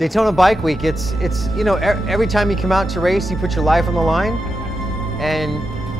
Daytona Bike Week, it's, it's you know, every time you come out to race, you put your life on the line. And,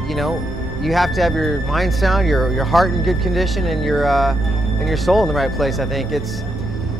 you know, you have to have your mind sound, your, your heart in good condition, and your, uh, and your soul in the right place, I think. It's,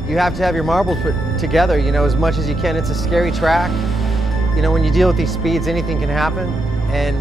you have to have your marbles put together, you know, as much as you can. It's a scary track. You know, when you deal with these speeds, anything can happen. And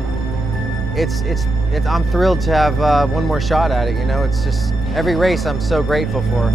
it's, it's, it's I'm thrilled to have uh, one more shot at it, you know. It's just, every race I'm so grateful for.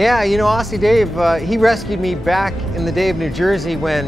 Yeah, you know, Aussie Dave, uh, he rescued me back in the day of New Jersey when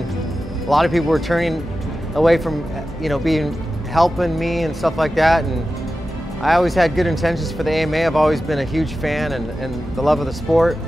a lot of people were turning away from, you know, being helping me and stuff like that. And I always had good intentions for the AMA. I've always been a huge fan and, and the love of the sport.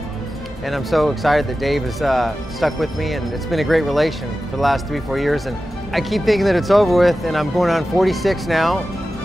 And I'm so excited that Dave has uh, stuck with me and it's been a great relation for the last three, four years. And I keep thinking that it's over with and I'm going on 46 now.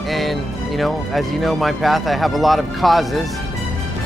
And, you know, as you know, my path, I have a lot of causes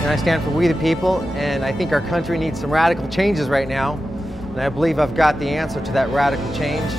and I stand for we the people. And I think our country needs some radical changes right now. And I believe I've got the answer to that radical change.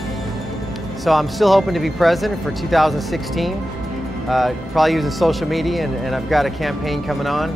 So I'm still hoping to be president for 2016, uh, probably using social media, and, and, I've got a campaign coming on.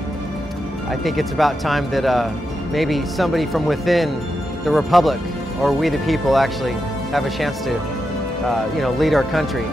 I think it's about time that uh, maybe somebody from within the republic or we the people actually have a chance to, uh, you know, lead our country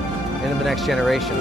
into the next generation.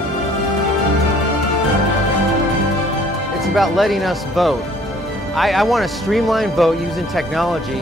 It's about letting us vote. I, I want to streamline vote using technology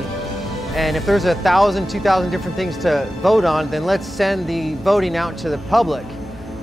and if there's a thousand, two thousand different things to vote on, then let's send the voting out to the public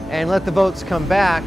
and let the votes come back.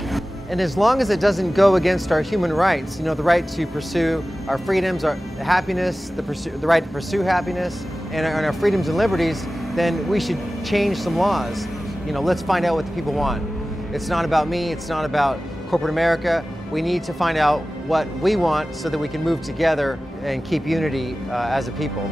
And as long as it doesn't go against our human rights, you know, the right to pursue our freedoms, our happiness, the, pursue, the right to pursue happiness, and our, and our freedoms and liberties, then we should change some laws. You know, let's find out what the people want. It's not about me, it's not about corporate America. We need to find out what we want so that we can move together and keep unity uh, as a people.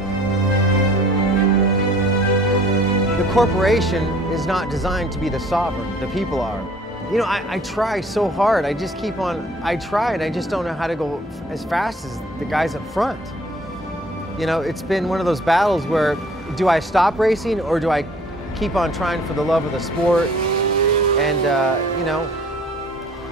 The corporation is not designed to be the sovereign, the people are. You know, I, I, try so hard. I just keep on, I try and I just don't know how to go as fast as the guys up front. You know, it's been one of those battles where do I stop racing or do I keep on trying for the love of the sport? And, uh, you know,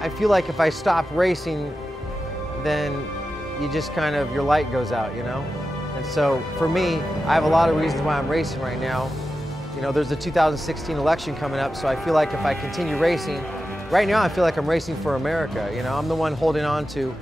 I feel like if I stop racing, then you just kind of, your light goes out, you know? And so for me, I have a lot of reasons why I'm racing right now. You know, there's the 2016 election coming up, so I feel like if I continue racing, right now I feel like I'm racing for America. You know, I'm the one holding on to,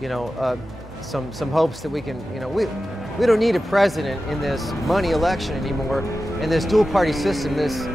you know, uh, some, some hopes that we can, you know, we, we don't need a president in this money election anymore, in this dual party system, this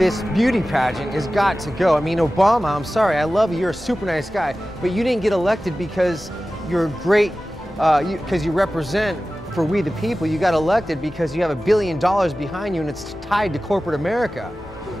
this beauty pageant has got to go. I mean, Obama, I'm sorry, I love you, you're a super nice guy, but you didn't get elected because you're great, because uh, you, you represent for we the people. You got elected because you have a billion dollars behind you and it's tied to corporate America.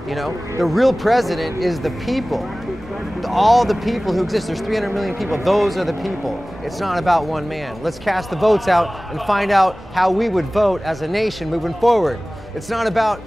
You know, the real president is the people. All the people who exist, there's 300 million people, those are the people. It's not about one man. Let's cast the votes out and find out how we would vote as a nation moving forward. It's not about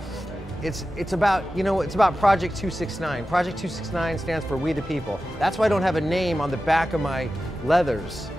it's, it's about, you know, it's about Project 269. Project 269 stands for We the People. That's why I don't have a name on the back of my leathers.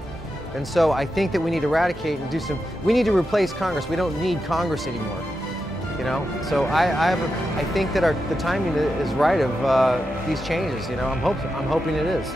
And so I think that we need to eradicate and do some, we need to replace Congress. We don't need Congress anymore. You know, so I, I have, a, I think that our, the timing is right of uh, these changes. You know, I'm hoping, I'm hoping it is.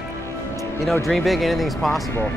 You know, dream big, anything's possible.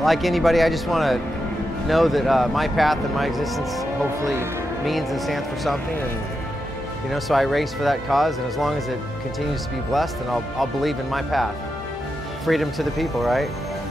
Like anybody, I just want to know that uh, my path and my existence hopefully means and stands for something. And you know, so I race for that cause, and as long as it continues to be blessed, then I'll, I'll believe in my path. Freedom to the people, right?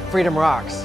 Freedom rocks.